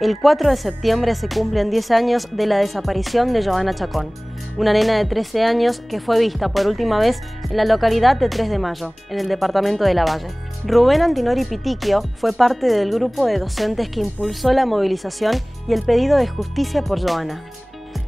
el 4 de septiembre se cumplen 10 años de la desaparición de Joana Chacón, una nena de 13 años que fue vista por última vez en la localidad de 3 de Mayo, en el departamento de La Valle. Rubén Antinori Pitiquio fue parte del grupo de docentes que impulsó la movilización y el pedido de justicia por Joana.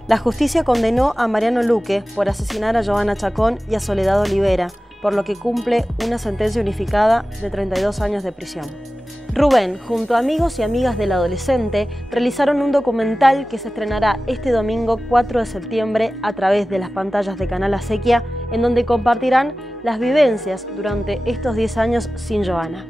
La justicia condenó a Mariano Luque por asesinar a Joana Chacón y a Soledad Olivera, por lo que cumple una sentencia unificada de 32 años de prisión. Rubén, junto a amigos y amigas del adolescente, realizaron un documental que se estrenará este domingo 4 de septiembre a través de las pantallas de Canal Acequia, en donde compartirán las vivencias durante estos 10 años sin Joana.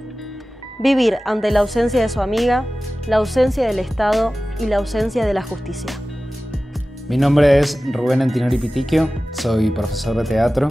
Vivir ante la ausencia de su amiga, la ausencia del Estado y la ausencia de la justicia. Mi nombre es Rubén Antinori Pitiquio, soy profesor de teatro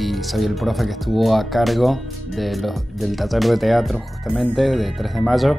y soy el profe que estuvo a cargo del taller de teatro justamente de 3 de mayo,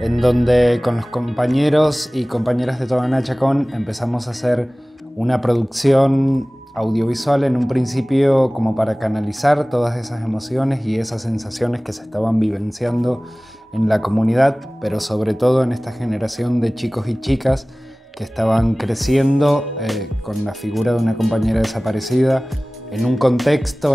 en donde con los compañeros y compañeras de Joana Chacón empezamos a hacer una producción audiovisual en un principio como para canalizar todas esas emociones y esas sensaciones que se estaban vivenciando en la comunidad, pero sobre todo en esta generación de chicos y chicas que estaban creciendo eh, con la figura de una compañera desaparecida, en un contexto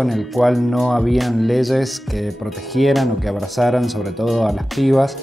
en el cual no habían leyes que protegieran o que abrazaran sobre todo a las pibas.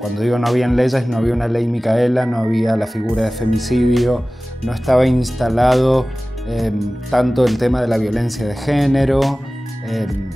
Cuando digo no habían leyes, no había una ley Micaela, no había la figura de femicidio, no estaba instalado em, tanto el tema de la violencia de género, em,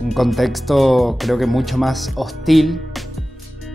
un contexto creo que mucho más hostil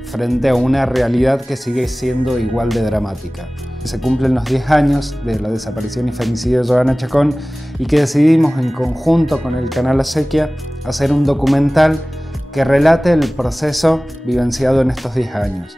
frente a una realidad que sigue siendo igual de dramática. Se cumplen los 10 años de la desaparición y femicidio de Joana Chacón y que decidimos en conjunto con el canal Acequia hacer un documental que relate el proceso vivenciado en estos 10 años.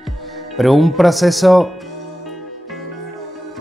Pero un proceso,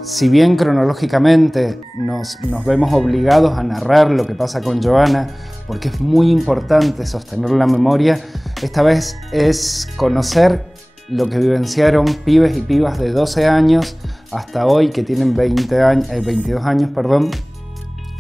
si bien cronológicamente nos, nos vemos obligados a narrar lo que pasa con Joana, porque es muy importante sostener la memoria, esta vez es conocer lo que vivenciaron pibes y pibas de 12 años hasta hoy que tienen 20 años, 22 años, perdón,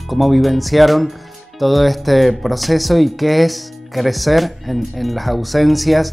cómo vivenciaron todo este proceso y qué es crecer en, las ausencias,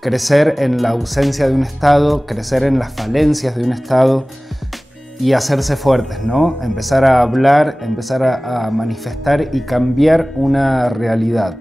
crecer en la ausencia de un Estado, crecer en las falencias de un Estado y hacerse fuertes, ¿no? Empezar a hablar, empezar a, manifestar y cambiar una realidad.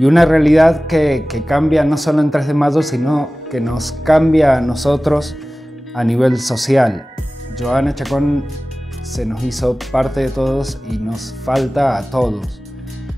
Y una realidad que, cambia no solo en 3 de mayo, sino que nos cambia a nosotros a nivel social. Joana Chacón se nos hizo parte de todos y nos falta a todos.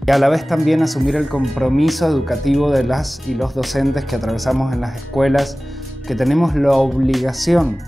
Y a la vez también asumir el compromiso educativo de las y los docentes que atravesamos en las escuelas, que tenemos la obligación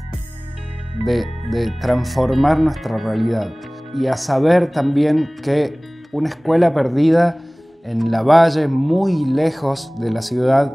de transformar nuestra realidad. Y a saber también que una escuela perdida en la valle, muy lejos de la ciudad,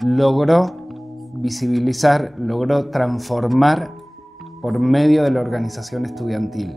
logró visibilizar, logró transformar por medio de la organización estudiantil.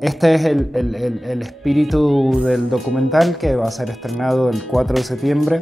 Este es el, espíritu del documental que va a ser estrenado el 4 de septiembre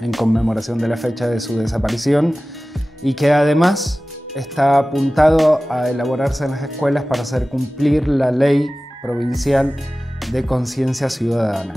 en conmemoración de la fecha de su desaparición y que además está apuntado a elaborarse en las escuelas para hacer cumplir la ley provincial de conciencia ciudadana.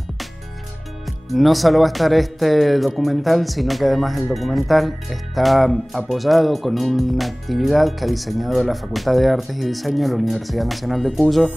No solo va a estar este documental, sino que además el documental está apoyado con una actividad que ha diseñado la Facultad de Artes y Diseño de la Universidad Nacional de Cuyo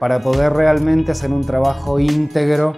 para poder realmente hacer un trabajo íntegro,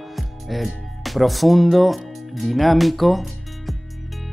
eh, profundo, dinámico,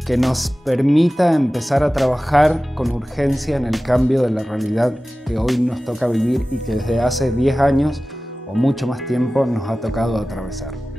que nos permita empezar a trabajar con urgencia en el cambio de la realidad que hoy nos toca vivir y que desde hace 10 años o mucho más tiempo nos ha tocado atravesar.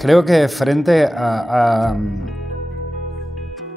Creo que frente a,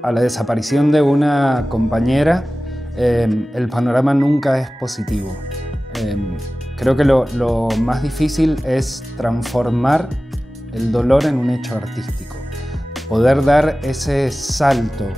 la desaparición de una compañera, em, el panorama nunca es positivo. Em, creo que lo, más difícil es transformar el dolor en un hecho artístico, poder dar ese salto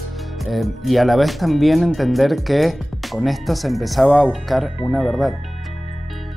em, y a la vez también entender que con esto se empezaba a buscar una verdad,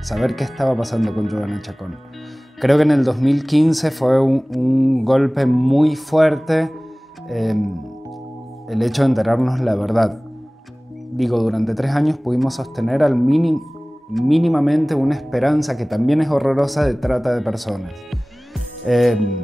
saber qué estaba pasando con Giovanna Chacón. Creo que en el 2015 fue un, golpe muy fuerte em, el hecho de enterarnos la verdad. Digo, durante tres años pudimos sostener al mínimamente una esperanza que también es horrorosa de trata de personas. Em,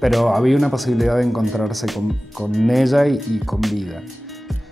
pero había una posibilidad de encontrarse con, ella y, y con vida.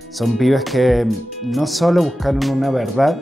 Son pibes que no solo buscaron una verdad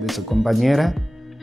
de su compañera,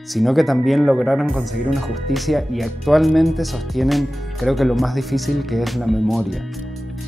sino que también lograron conseguir una justicia y actualmente sostienen, creo que lo más difícil que es la memoria.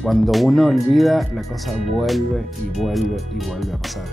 Cuando uno olvida, la cosa vuelve y vuelve y vuelve a pasar.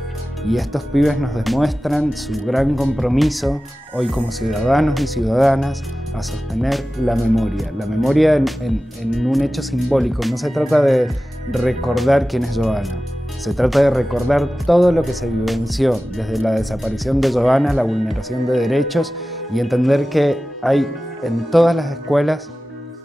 Y estos pibes nos demuestran su gran compromiso hoy como ciudadanos y ciudadanas a sostener la memoria. La memoria en, un hecho simbólico. No se trata de recordar quién es Joana, se trata de recordar todo lo que se vivenció desde la desaparición de Giovanna, la vulneración de derechos y entender que hay en todas las escuelas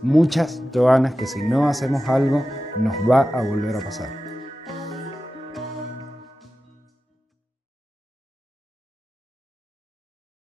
muchas Giovannas que si no hacemos algo nos va a volver a pasar.